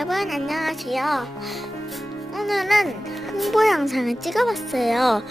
여러분 안녕하세요. 오늘은 홍보 영상을 찍어봤어요.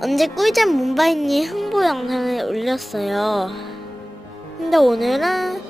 언제 꿀잼 문바이님 홍보 영상을 올렸어요. 근데 오늘은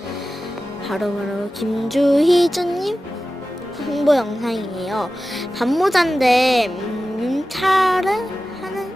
바로 바로 김주희주님 홍보 영상이에요. 반모자인데 음, 윤차를 하는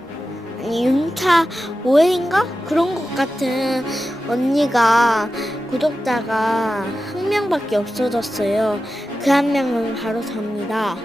아니 윤차 5회인가 그런 것 같은 언니가 구독자가 한 명밖에 없어졌어요. 그 한 명은 바로 저입니다.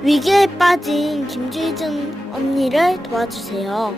위기에 빠진 김주희준 언니를 도와주세요.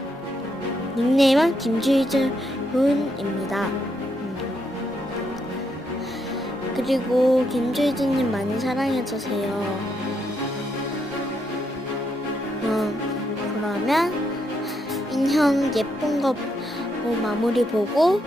닉네임은 김주희준입니다. 음. 그리고 김주희준님 많이 사랑해주세요. 음, 그러면 인형 예쁜 거뭐 마무리 보고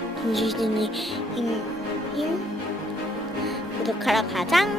힘 구독하러 가장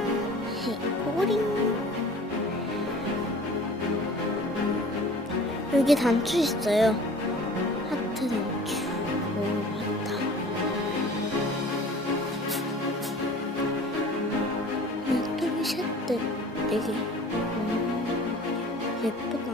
고고링 여기 단추 있어요. 하트 단추. 오, 맞다. 하나, 둘, 셋, 넷, 네 개. 음, 예쁘다.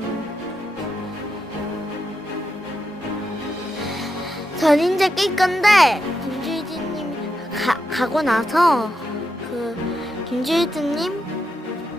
전 이제 낄 건데, 김주희진님 가, 가고 나서, 그, 김주희진님,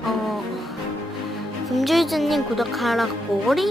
어, 김주희준님 구독하라고 우리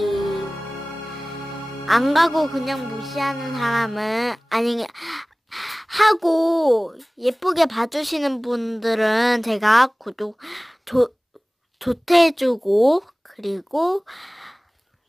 안 가고 그냥 무시하는 사람은 아니 하고 예쁘게 봐주시는 분들은 제가 구독 조, 조퇴해주고 그리고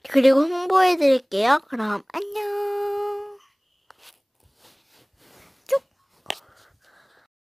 그리고 홍보해드릴게요. 그럼 안녕.